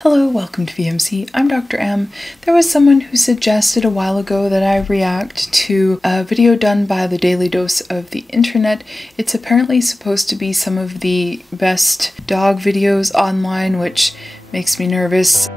Hello, welcome to VMC. I'm Dr. Em. There was someone who suggested a while ago that I react to a video done by the Daily Dose of the Internet. It's apparently supposed to be some of the best dog videos online, which makes me nervous.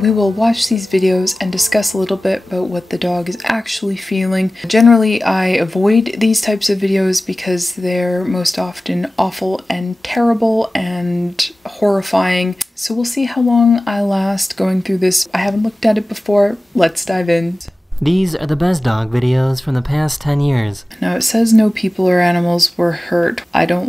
We will watch these videos and discuss a little bit about what the dog is actually feeling. Generally, I avoid these types of videos because they're most often awful and terrible and horrifying. So we'll see how long I last going through this. I haven't looked at it before. Let's dive in. These are the best dog videos from the past 10 years. Now it says no people or animals were hurt. I don't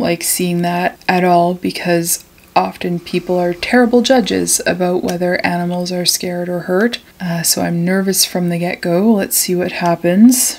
like seeing that at all because often people are terrible judges about whether animals are scared or hurt. Uh, so I'm nervous from the get go. Let's see what happens.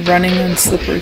Running on slippery.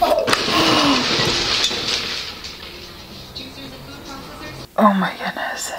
Oh my goodness.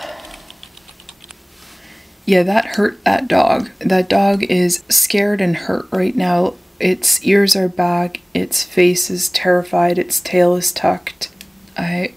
Yeah, that hurt that dog. That dog is scared and hurt right now. Its ears are back, its face is terrified, its tail is tucked. I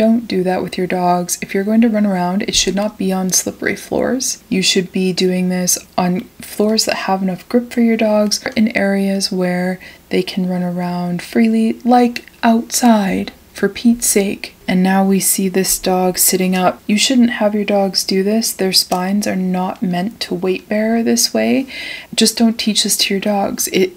don't do that with your dogs. If you're going to run around, it should not be on slippery floors. You should be doing this on floors that have enough grip for your dogs, in areas where they can run around freely, like outside, for Pete's sake. And now we see this dog sitting up. You shouldn't have your dogs do this. Their spines are not meant to weight bear this way. Just don't teach this to your dogs. It,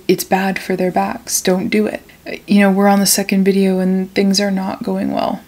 it's bad for their backs. Don't do it. You know, we're on the second video and things are not going well.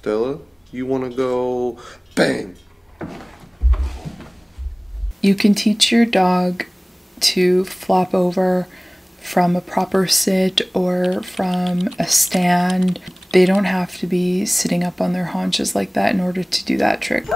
Stella, you want to go bang? You can teach your dog to flop over from a proper sit or from a stand. They don't have to be sitting up on their haunches like that in order to do that trick.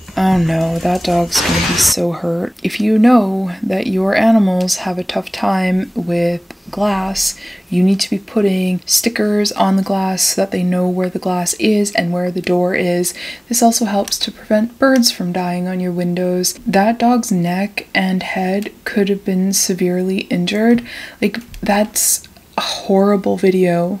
Oh no, that dog's gonna be so hurt. If you know that your animals have a tough time with glass, you need to be putting stickers on the glass so that they know where the glass is and where the door is. This also helps to prevent birds from dying on your windows. That dog's neck and head could have been severely injured. Like, that's a horrible video.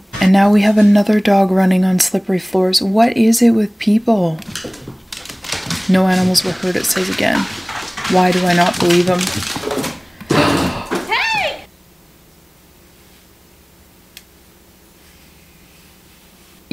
And now we have another dog running on slippery floors. What is it with people? No animals were hurt, it says again. Why do I not believe him?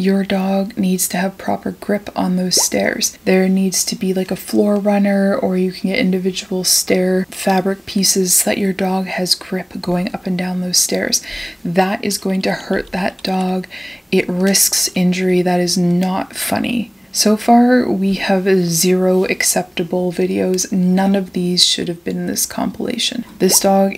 Your dog needs to have proper grip on those stairs. There needs to be like a floor runner, or you can get individual stair fabric pieces so that your dog has grip going up and down those stairs. That is going to hurt that dog. It risks injury. That is not funny. So far, we have zero acceptable videos. None of these should have been in this compilation. This dog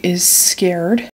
is scared.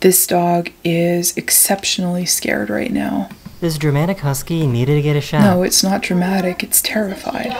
This dog is exceptionally scared right now. This dramatic husky needed to get a shot. No, it's not dramatic, it's terrified.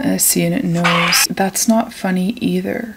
I see, and it knows. That's not funny either.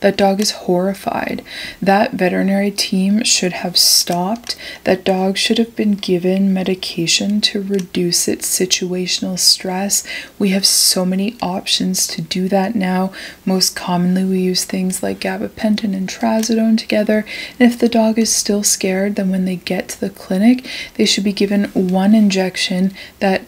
That dog is horrified. That veterinary team should have stopped. That dog should have been given medication to reduce its situational stress. We have so many options to do that now. Most commonly, we use things like gabapentin and trazodone together. And if the dog is still scared, then when they get to the clinic, they should be given one injection that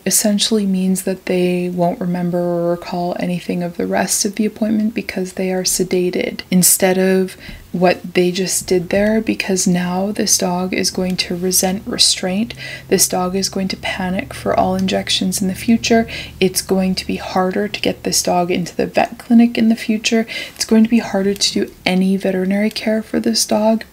essentially means that they won't remember or recall anything of the rest of the appointment because they are sedated instead of what they just did there because now this dog is going to resent restraint. This dog is going to panic for all injections in the future. It's going to be harder to get this dog into the vet clinic in the future. It's going to be harder to do any veterinary care for this dog,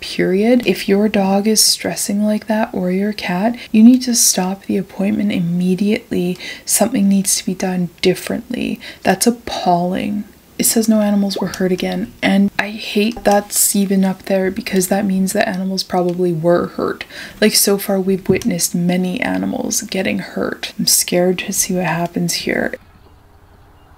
period. If your dog is stressing like that or your cat, you need to stop the appointment immediately. Something needs to be done differently. That's appalling it says no animals were hurt again and i hate that's even up there because that means that animals probably were hurt. Like so far we've witnessed many animals getting hurt. I'm scared to see what happens here.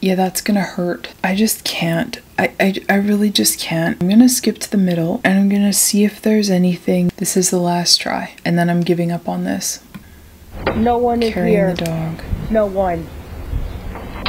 Yeah that's gonna hurt. I just can't I, I, I really just can't. I'm gonna skip to the middle and I'm gonna see if there's anything. This is the last try, and then I'm giving up on this. No one is Carrying here. the dog. No one.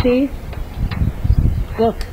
See? Look.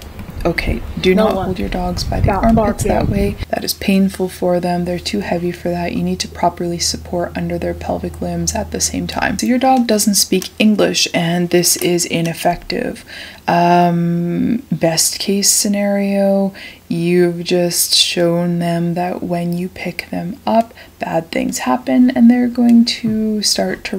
Okay, do No not one. hold your dogs by the armpits that way. That is painful for them. They're too heavy for that. You need to properly support under their pelvic limbs at the same time. So your dog doesn't speak English and this is ineffective. Um, best case scenario, you've just shown them that when you pick them up, bad things happen and they're going to start to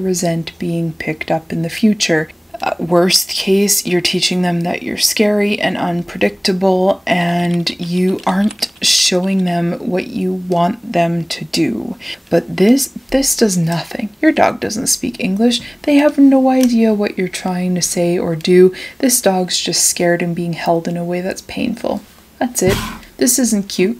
resent being picked up in the future. Uh, worst case, you're teaching them that you're scary and unpredictable, and you aren't showing them what you want them to do. But this this does nothing. Your dog doesn't speak English. They have no idea what you're trying to say or do. This dog's just scared and being held in a way that's painful. That's it. This isn't cute.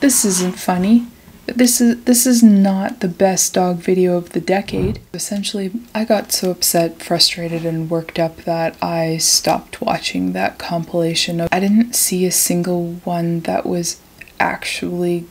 This isn't funny. This is this is not the best dog video of the decade. Mm. Essentially, I got so upset, frustrated, and worked up that I stopped watching that compilation. Of, I didn't see a single one that was actually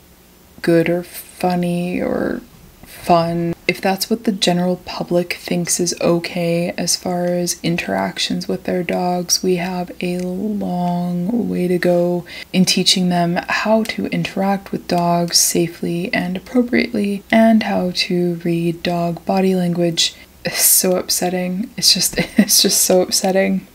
good or funny or fun. If that's what the general public thinks is okay as far as interactions with their dogs, we have a long way to go in teaching them how to interact with dogs safely and appropriately and how to read dog body language. It's so upsetting. It's just it's just so upsetting.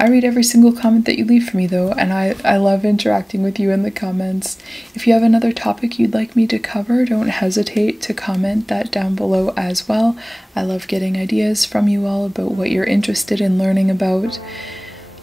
I read every single comment that you leave for me though, and I, I love interacting with you in the comments. If you have another topic you'd like me to cover, don't hesitate to comment that down below as well. I love getting ideas from you all about what you're interested in learning about.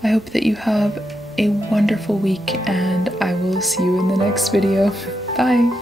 I hope that you have a wonderful week, and I will see you in the next video. Bye!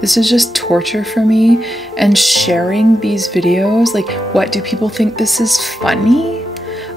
This is just torture for me, and sharing these videos, like, what, do people think this is funny?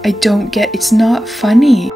I don't get, it's not funny.